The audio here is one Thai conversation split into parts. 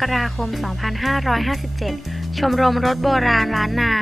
กราคม 2557 ชมรมรถโบราณล้านนา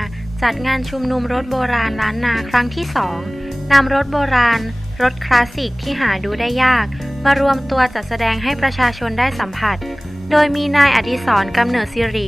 จัดงานชุมนุมรถโบราณล้านนาครั้งที่ 2นำรถโบราณ รถคลาสสิกที่หาดูได้ยาก มารวมตัวจัดแสดงให้ประชาชนได้สัมผัส โดยมีนายอดิศรกำเนิดสิริ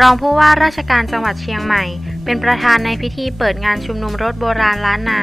รองผู้ว่าราชการจังหวัดเชียงใหม่ เป็นประธานในพิธีเปิดงานชุมนุมรถโบราณล้านนา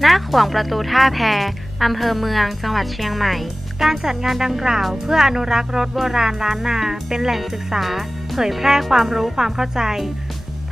หน้าขวงประตูท่าแพอำเภอเมือง จังหวัดเชียงใหม่ การจัดงานดังกล่าว เพื่ออนุรักษ์รถโบราณล้านนา เป็นแหล่งศึกษา เผยแพร่ความรู้ความเข้าใจ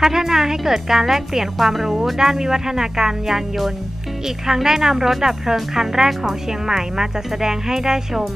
พัฒนาให้เกิดการแลกเปลี่ยนความรู้ด้านวิวัฒนาการยานยนต์ อีกทั้งได้นำรถดับเพลิงคันแรกของเชียงใหม่มาจัดแสดงให้ได้ชม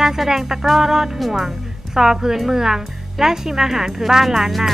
การแสดงตะกร้อรอดห่วง ซอพื้นเมือง และชิมอาหารพื้นบ้านล้านนา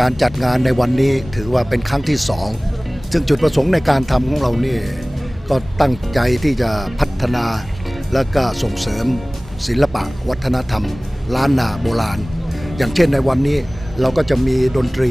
การจัดงานในวันนี้ถือว่าเป็นครั้งที่สองซึ่งจุดประสงค์ในการทำของเรานี่ก็ตั้งใจที่จะพัฒนาและก็ส่งเสริมศิลปะวัฒนธรรม ล้านนาโบราณ อย่างเช่นในวันนี้เราก็จะมีดนตรี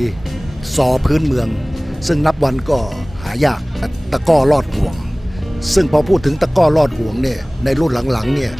ซอพื้นเมือง ซึ่งนับวันก็หายากตะก้อลอดห่วง ซึ่งพอพูดถึงตะก้อลอดห่วงเนี่ยในรุ่นหลังๆเนี่ย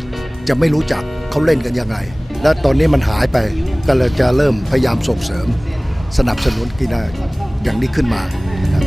จะไม่รู้จักเขาเล่นกันยังไง และตอนนี้มันหายไปก็เลยจะเริ่มพยายามส่งเสริม สนับสนุนกีฬาอย่างนี้ขึ้นมานะครับ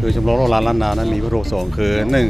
คือชมรมโรงแรมล้านนานั้นมีวัตถุประสงค์คือหนึ่ง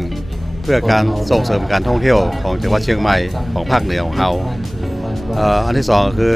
เพื่อการส่งเสริมการท่องเที่ยวของจังหวัดเชียงใหม่ของภาคเหนือของเรา อันที่สองคือ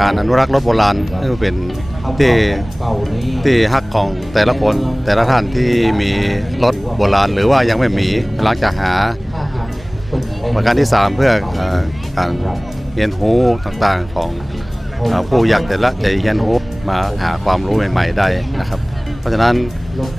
การอนุรักษ์รถโบราณนี่เป็นที่ที่ฮักของแต่ละคนแต่ละท่านที่มีรถโบราณ หรือว่ายังไม่มีกำลังจะหาประการที่ 3 เพื่อการเรียนรู้ต่างๆของผู้อยากแต่ละใจเรียนรู้มาหาความรู้ใหม่ ๆ ได้นะครับ เพราะฉะนั้น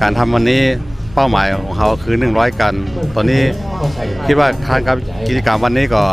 การทำวันนี้เป้าหมายของเขาคือ 100 กัน ตอนนี้คิดว่าการกิจกรรมวันนี้ก็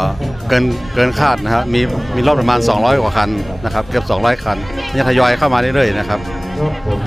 เกินเกินคาดนะครับมีมีรอบประมาณ 200 กว่าคันนะครับเกือบ 200 คันยังทยอยเข้ามาเรื่อยๆนะครับ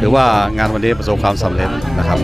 ถือว่างานวันนี้ประสบความสำเร็จนะครับ